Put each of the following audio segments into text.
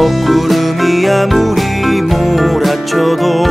먹구름이 아무리 몰아쳐도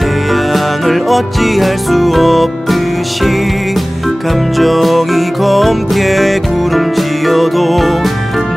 태양을 어찌할 수 없듯이 감정이 검게 구름지어도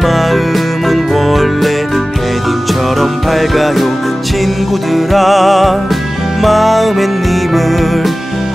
마음은 원래 해님처럼 밝아요. 친구들아 마음의 님을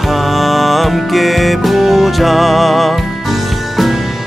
함께 보자.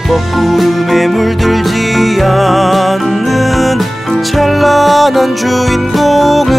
먹구름에 물들지 찬란한 주인공을.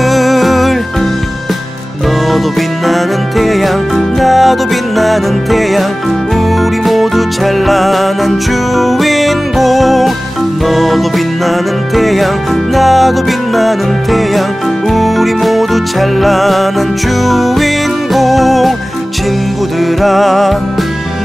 너도 빛나는 태양 나도 빛나는 태양. 우리 모두 찬란한 주인공. 너도 빛나는 태양 나도 빛나는 태양. 우리 모두 찬란한 주인공. 친구들아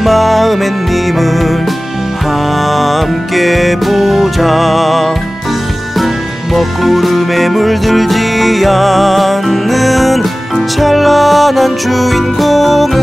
마음의 님을 함께 보자. 먹 구름에 물들지 않는 찬란한 주인공을.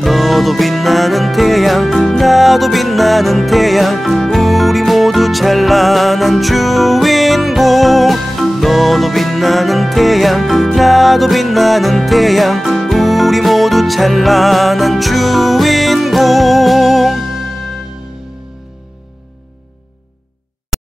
너도 빛나는 태양 나도 빛나는 태양. 우리 모두 찬란한 주인공. 너도 빛나는 태양 나도 빛나는 태양. 우리 모두 찬란